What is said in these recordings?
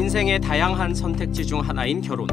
인생의 다양한 선택지 중 하나인 결혼.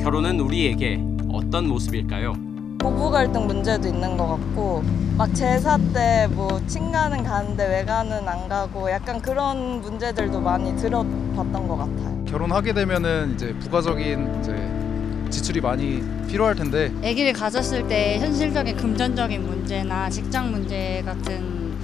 결혼은 우리에게 어떤 모습일까요? 부부 갈등 문제도 있는 것 같고 막 제사 때 뭐 친가는 가는데 외가는 안 가고 약간 그런 문제들도 많이 들어봤던 것 같아요. 결혼하게 되면은 이제 부가적인 이제 지출이 많이 필요할 텐데 아기를 가졌을 때 현실적인 금전적인 문제나 직장 문제 같은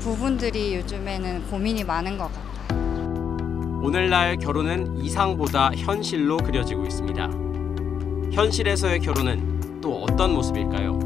부분들이 요즘에는 고민이 많은 것 같아요. 오늘날 결혼은 이상보다 현실로 그려지고 있습니다. 현실에서의 결혼은 또 어떤 모습일까요?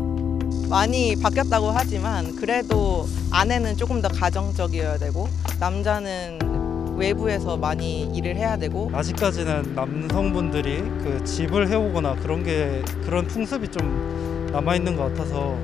많이 바뀌었다고 하지만 그래도 아내는 조금 더 가정적이어야 되고 남자는 외부에서 많이 일을 해야 되고 아직까지는 남성분들이 그 집을 해오거나 그런 게 그런 풍습이 좀 남아 있는 것 같아서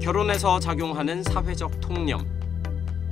결혼에서 작용하는 사회적 통념.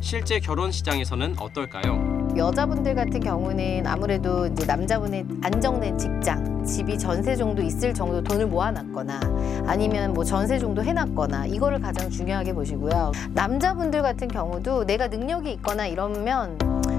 실제 결혼 시장에서는 어떨까요? 여자분들 같은 경우는 아무래도 이제 남자분의 안정된 직장, 집이 전세 정도 있을 정도 돈을 모아놨거나 아니면 뭐 전세 정도 해놨거나 이거를 가장 중요하게 보시고요. 남자분들 같은 경우도 내가 능력이 있거나 이러면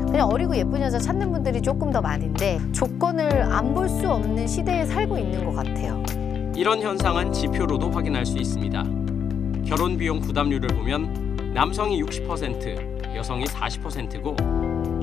그냥 어리고 예쁜 여자 찾는 분들이 조금 더 많은데 조건을 안 볼 수 없는 시대에 살고 있는 것 같아요. 이런 현상은 지표로도 확인할 수 있습니다. 결혼 비용 부담률을 보면 남성이 60%, 여성이 40%고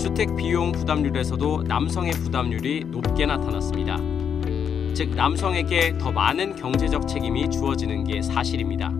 주택 비용 부담률에서도 남성의 부담률이 높게 나타났습니다. 즉 남성에게 더 많은 경제적 책임이 주어지는 게 사실입니다.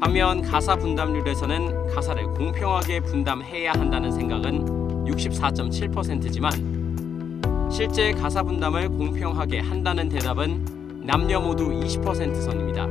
반면 가사 분담률에서는 가사를 공평하게 분담해야 한다는 생각은 64.7%지만 실제 가사 분담을 공평하게 한다는 대답은 남녀 모두 20% 선입니다.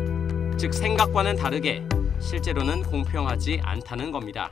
즉 생각과는 다르게 실제로는 공평하지 않다는 겁니다.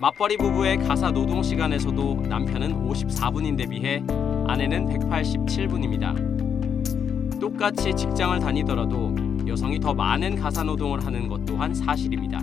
맞벌이 부부의 가사 노동 시간에서도 남편은 54분인데 비해 아내는 187분입니다. 똑같이 직장을 다니더라도 여성이 더 많은 가사 노동을 하는 것 또한 사실입니다.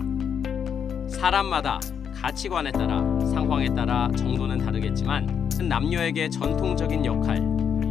사람마다 가치관에 따라 상황에 따라 정도는 다르겠지만 남녀에게 전통적인 역할,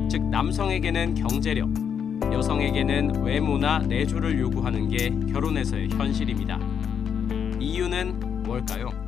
즉 남성에게는 경제력, 여성에게는 외모나 내조를 요구하는 게 결혼에서의 현실입니다. 이유는 뭘까요?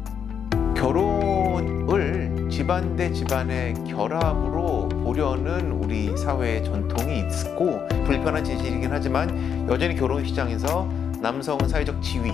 결혼을 집안 대 집안의 결합으로 보려는 우리 사회의 전통이 있고 불편한 진실이긴 하지만 여전히 결혼 시장에서 남성은 사회적 지위,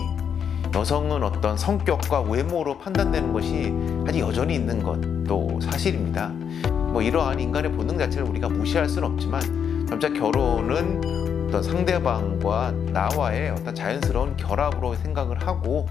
여성은 어떤 성격과 외모로 판단되는 것이 아직 여전히 있는 것도 사실입니다. 뭐 이러한 인간의 본능 자체를 우리가 무시할 수는 없지만 점차 결혼은 어떤 상대방과 나와의 어떤 자연스러운 결합으로 생각을 하고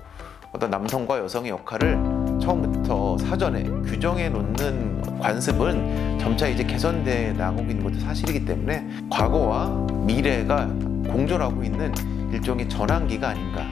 어떤 남성과 여성의 역할을 처음부터 사전에 규정해 놓는 관습은 점차 이제 개선돼 나가고 있는 것도 사실이기 때문에 과거와 미래가 공존하고 있는 일종의 전환기가 아닌가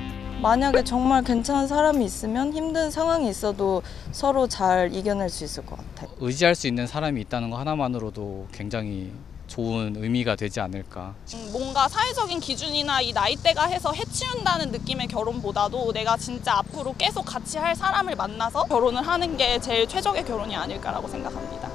만약에 정말 괜찮은 사람이 있으면 힘든 상황이 있어도 서로 잘 이겨낼 수 있을 것 같아요. 의지할 수 있는 사람이 있다는 거 하나만으로도 굉장히 좋은 의미가 되지 않을까. 음, 뭔가 사회적인 기준이나 이 나이대가 해서 해치운다는 느낌의 결혼보다도 내가 진짜 앞으로 계속 같이 할 사람을 만나서 결혼을 하는 게 제일 최적의 결혼이 아닐까라고 생각합니다.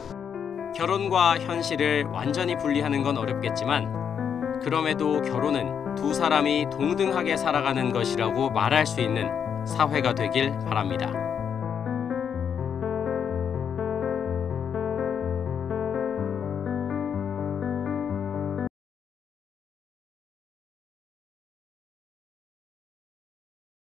결혼과 현실을 완전히 분리하는 건 어렵겠지만 그럼에도 결혼은 두 사람이 동등하게 살아가는 것이라고 말할 수 있는 사회가 되길 바랍니다.